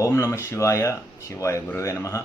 ఓం నమ శివాయ శివాయ గురువే నమ.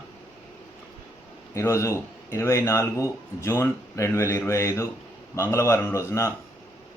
ఈరోజు ఇరవై నాలుగు జూన్ రెండు వేల ఇరవై ఐదు మంగళవారం రోజున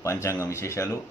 పంచాంగం విశేషాలు.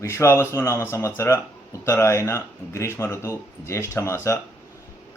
విశ్వావసు నామ సంవత్సర ఉత్తరాయణ గ్రీష్మ ఋతు జ్యేష్ఠమాస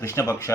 కృష్ణపక్ష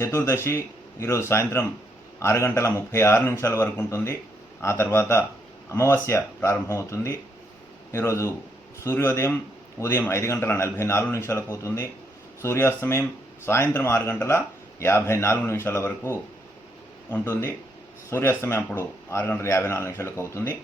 చతుర్దశి ఈరోజు సాయంత్రం ఆరు గంటల ముప్పై ఆరు నిమిషాల వరకు ఉంటుంది. ఆ తర్వాత అమావాస్య ప్రారంభమవుతుంది. ఈరోజు సూర్యోదయం ఉదయం ఐదు గంటల నలభై నాలుగు నిమిషాలకు అవుతుంది. సూర్యాస్తమయం సాయంత్రం ఆరు గంటల యాభై నాలుగు నిమిషాల వరకు ఉంటుంది. సూర్యాస్తమయం అప్పుడు ఆరు గంటల యాభై నాలుగు నిమిషాలకు అవుతుంది.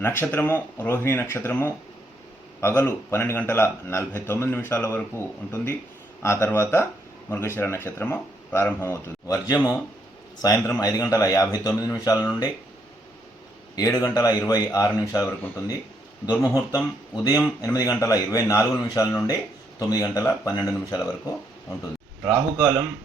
నక్షత్రము రోహిణి నక్షత్రము పగలు పన్నెండు గంటల నలభై తొమ్మిది నిమిషాల వరకు ఉంటుంది. ఆ తర్వాత మృగశిర నక్షత్రము ప్రారంభమవుతుంది. వర్జము సాయంత్రం ఐదు గంటల యాభై తొమ్మిది నిమిషాల నుండి ఏడు గంటల ఇరవై ఆరు నిమిషాల వరకు ఉంటుంది. దుర్ముహూర్తం ఉదయం ఎనిమిది గంటల ఇరవై నాలుగు నిమిషాల నుండి తొమ్మిది గంటల పన్నెండు నిమిషాల వరకు ఉంటుంది. రాహుకాలం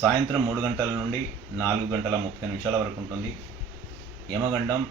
సాయంత్రం మూడు గంటల నుండి నాలుగు గంటల ముప్పై నిమిషాల వరకు ఉంటుంది. యమగండం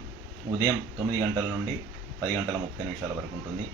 ఉదయం తొమ్మిది గంటల నుండి పది గంటల ముప్పై నిమిషాల వరకు ఉంటుంది.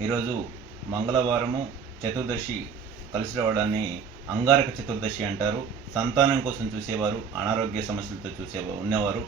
ఈరోజు మంగళవారము చతుర్దశి కలిసి రావడాన్ని అంగారక చతుర్దశి అంటారు. సంతానం కోసం చూసేవారు అనారోగ్య సమస్యలతో చూసే ఉన్నవారు.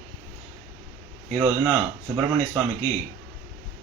ఈ రోజున సుబ్రహ్మణ్య స్వామికి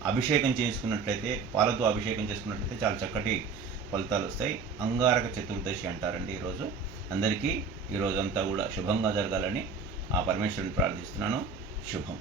అభిషేకం చేసుకున్నట్లయితే పాలతో అభిషేకం చేసుకున్నట్లయితే చాలా చక్కటి ఫలితాలు వస్తాయి. అంగారక చతుర్దశి అంటారండి ఈరోజు. అందరికీ ఈరోజంతా కూడా శుభంగా జరగాలని ఆ పరమేశ్వరుని ప్రార్థిస్తున్నాను. శుభం.